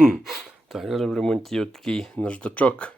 Так, зараз в ремонті от такий наждачок.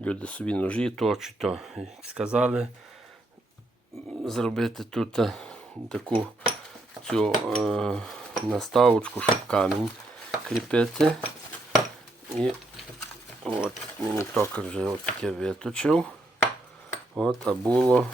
Люди собі ножі точать, то сказали зробити тут е, таку цю е, наставочку, щоб камінь кріпити. І от мені токар вже от таке виточив. От, а було,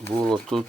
було тут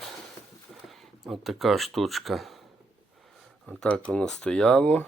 от така штучка. Отак воно стояло.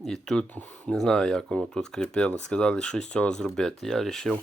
І тут не знаю, як воно тут кріпило. Сказали, що з цього зробити. Я вирішив,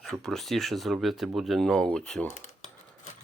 що простіше зробити буде нову цю.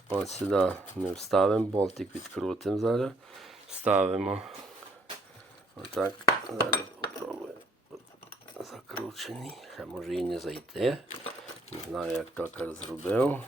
От сюди ми вставимо, болтик відкрутимо зараз. Ставимо. Отак. Зараз попробую. Закручений. Ще може і не зайти. Не знаю, як токар зробив.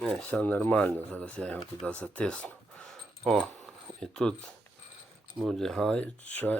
Не, все нормально. Зараз я його туди затисну. О, і тут буде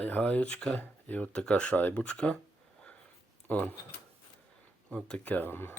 гаєчка і от така шайбочка. От. От таке воно.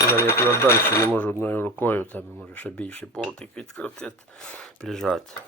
Я туди далі не можу одною рукою, тебе може ще більше болтик відкрутити, прижати.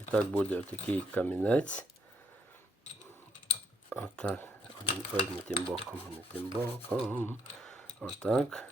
І так буде отакий камінець. Отак. Ой, не тим боком, не тим боком. Отак.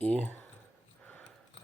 І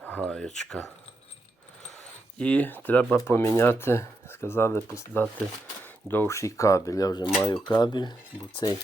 гаєчка. І треба поміняти, сказали дати довший кабель. Я вже маю кабель, бо цей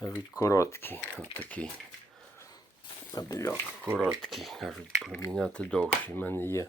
кажуть короткий. От такий. Кабельок короткий. Кажуть, поміняти довший. У мене є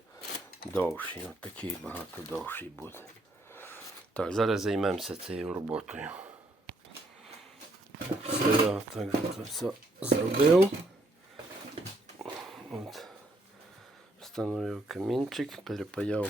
довший. От такий багато довший буде. Так, зараз займемося цією роботою. Все, я так це все зробив. От. Встановив камінчик, перепаяв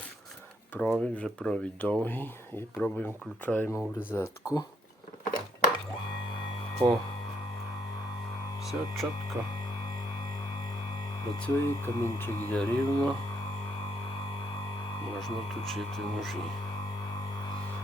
провід, вже провід довгий і пробуємо включаємо в розетку. О, все чітко. Працює, камінчик йде рівно. Можна точити ножі.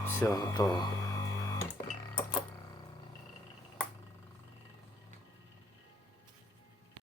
Все готово.